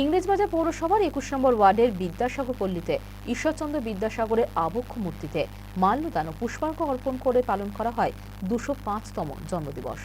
ইংরেজবাজার পৌরসভার একুশ নম্বর ওয়ার্ডের বিদ্যাসাগর পল্লীতে ঈশ্বরচন্দ্র বিদ্যাসাগরের আবক্ষ মূর্তিতে মাল্যদান ও পুষ্পার্ঘ অর্পণ করে পালন করা হয় দুশো পাঁচতম জন্মদিবস।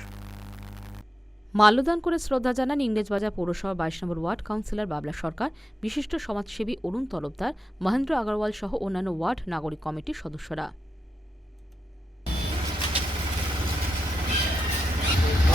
মাল্যদান করে শ্রদ্ধা জানান ইংরেজবাজার পৌরসভা বাইশ নম্বর ওয়ার্ড কাউন্সিলর বাবলা সরকার। বিশিষ্ট সমাজসেবী অরুণ তরফদার মহেন্দ্র আগরওয়াল সহ অন্যান্য ওয়ার্ড নাগরিক কমিটির সদস্যরা।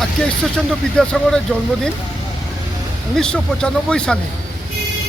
আজকে ঈশ্বরচন্দ্র বিদ্যাসাগরের জন্মদিন। উনিশশো পঁচানব্বই সালে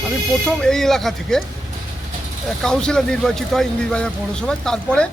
আমি প্রথম এই এলাকা থেকে কাউন্সিলর নির্বাচিত হয় ইংলিশবাজার পৌরসভায়। তারপরে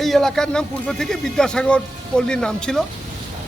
এই এলাকার নাম পূর্ব থেকে বিদ্যাসাগর পল্লীর নাম ছিল।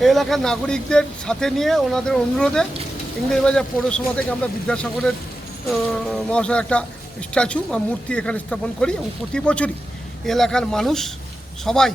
এই এলাকার নাগরিকদের সাথে নিয়ে ওনাদের অনুরোধে ইংরেজবাজার পৌরসভা থেকে আমরা বিদ্যাসাগরের মহাশয় একটা স্ট্যাচু বা মূর্তি এখানে স্থাপন করি এবং প্রতি বছরই এলাকার মানুষ সবাই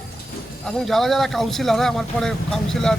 এবং যারা যারা কাউন্সিলার হয় আমার পরে কাউন্সিলর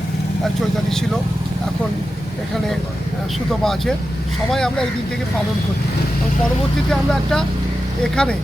চৈতালি ছিল এখন এখানে সুতপা আছে। সবাই আমরা এই দিন থেকে পালন করি এবং পরবর্তীতে আমরা একটা এখানে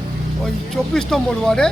ওই চব্বিশ নম্বর ওয়ার্ডে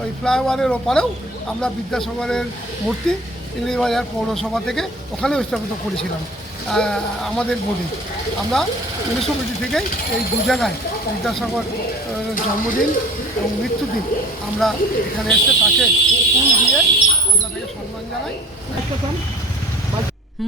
ওই ফ্লাইওভারের ওপারেও আমরা বিদ্যাসাগরের মূর্তি ইংরেজবাজার পৌরসভা থেকে ওখানেও স্থাপিত করেছিলাম আমাদের বলি। আমরা উনিশশো মিউনিসিপ্যালিটি থেকেই এই দু জায়গায় বিদ্যাসাগর জন্মদিন এবং মৃত্যুদিন আমরা এখানে এসে তাকে ফুল দিয়ে আমরা তাকে সম্মান জানাই।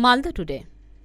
মালদা টুডে।